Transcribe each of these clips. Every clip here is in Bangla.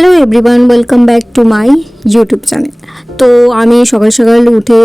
Hello everyone welcome back to my YouTube channel তো আমি সকাল সকাল উঠে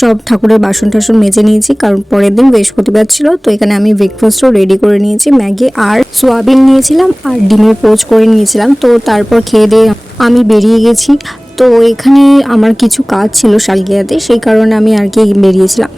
সব ঠাকুরের বাসন টাসন মেজে নিয়েছি, কারণ পরের দিন বৃহস্পতিবার ছিল, তো এখানে আমি ব্রেকফাস্টও রেডি করে নিয়েছি, ম্যাগি আর সোয়াবিন নিয়েছিলাম আর ডিমের পোচ করে নিয়েছিলাম, তো তারপর খেয়ে দিয়ে আমি বেরিয়ে গেছি। তো এখানে আমার কিছু কাজ ছিল শালগিয়াতে সেই কারণে আমি আর কি বেরিয়েছিলাম।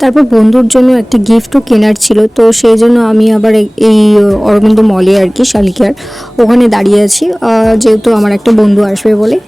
তারপর বন্ধুর জন্য একটা গিফটও কেনার ছিল, তো সেই জন্য আমি আবার এই- অরবিন্দ মলে আর কি, শালিকার ওখানে দাঁড়িয়ে আছি। যেহেতু আমার একটা বন্ধু আসবে বলে,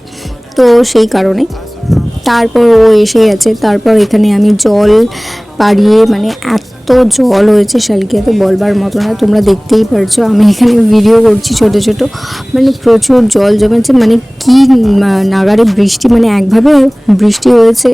তো সেই কারণে। তারপর ও এসে গেছে, তারপর এখানে আমি জল পাড়িয়ে মানে এত জল হয়েছে শালকিয়াতে বলবার মতো না, তোমরা দেখতেই পারছ। আমি এখানে ভিডিও করছি ছোট ছোট। মানে প্রচুর জল জমেছে মানে কি নাগারে বৃষ্টি মানে একভাবে বৃষ্টি হয়েছে,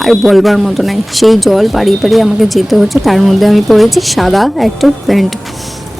আর বলবার মতো নাই। সেই জল পাড়িয়ে পাড়িয়ে আমাকে যেতে হচ্ছে, তার মধ্যে আমি পরেছি সাদা একটা প্যান্ট।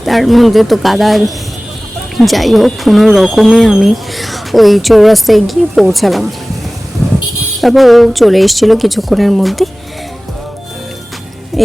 তার মধ্যে তো কাদা যাই হোক, কোনো রকমে আমি ওই চৌরাস্তায় গিয়ে পৌঁছালাম। তারপর ও চলে এসেছিল কিছুক্ষণের মধ্যে।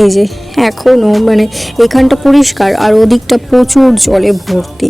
এই যে, এখনও মানে এখানটা পরিষ্কার আর ওদিকটা প্রচুর জলে ভর্তি।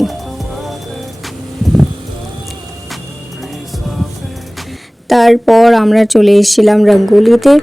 তারপর আমরা চলে এসেছিলাম রঙ্গোলিতে।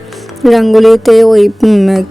রঙ্গোলিতে ওই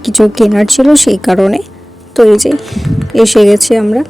কিছু কেনার ছিল সেই কারণে। তো এই যে, এসে গেছি আমরা।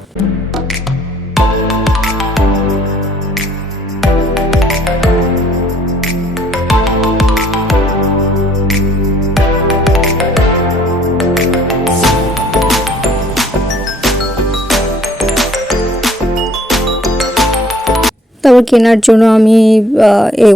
তারপর কেনার জন্য আমি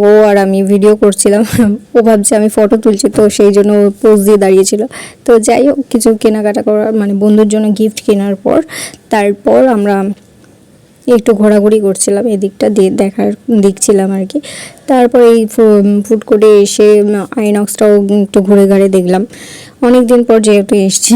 ও আর আমি ভিডিও করছিলাম। ও ভাবছে আমি ফটো তুলছি, তো সেই জন্য পোজ দিয়ে দাঁড়িয়েছিল। তো যাই হোক, কিছু কেনাকাটা করার মানে বন্ধুর জন্য গিফট কেনার পর, তারপর আমরা একটু ঘোরাঘুরি করছিলাম এদিকটা, দিয়ে দেখার, দেখছিলাম আর কি। তারপর এই ফুড কোর্টে এসে আইনক্সটাও একটু ঘুরে ঘাড়ে দেখলাম। অনেক দিন পর যেহেতু এসছি।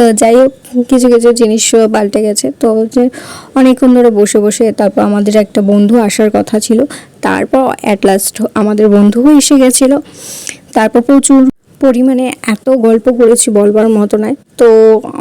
তো যাই হোক, কিছু কিছু জিনিস পাল্টে গেছে। তো হচ্ছে অনেকক্ষণ ধরে বসে বসে তারপর আমাদের একটা বন্ধু আসার কথা ছিল। তারপর অ্যাট লাস্ট আমাদের বন্ধুও এসে গেছিল। তারপর প্রচুর পরিমাণে এত গল্প করেছি বলবার মতো নয়। তো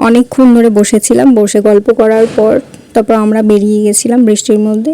অনেকক্ষণ ধরে বসেছিলাম, বসে গল্প করার পর তারপর আমরা বেরিয়ে গেছিলাম বৃষ্টির মধ্যে।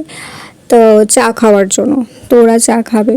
তো চা খাওয়ার জন্য, তো ওরা চা খাবে।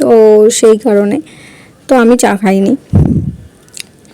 তো সেই কারণে, তো আমি চা খাইনি।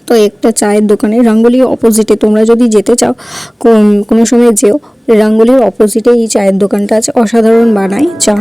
তো একটা চায়ের দোকানে রঙ্গোলির অপোজিটে তোমরা যদি যেতে চাও, কোন- সময় যেও, রঙ্গোলির অপোজিটে এই চায়ের দোকানটা আছে, অসাধারণ বানায়, চা।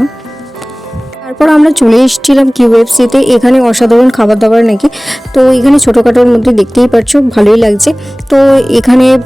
তারপর আমরা চলে এসেছিলাম কিউএফসিতে, এখানে অসাধারণ খাবার দাবার নাকি। তো এখানে ছোটোখাটোর মধ্যে দেখতেই পাচ্ছ ভালোই লাগছে। তো এখানে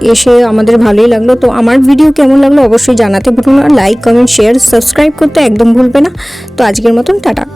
এসে আমাদের ভালোই লাগল। তো আমার ভিডিও কেমন লাগল অবশ্যই জানাতে ভুলো না। লাইক কমেন্ট শেয়ার সাবস্ক্রাইব করতে একদম ভুলবে না। তো আজকের মতন, টাটা।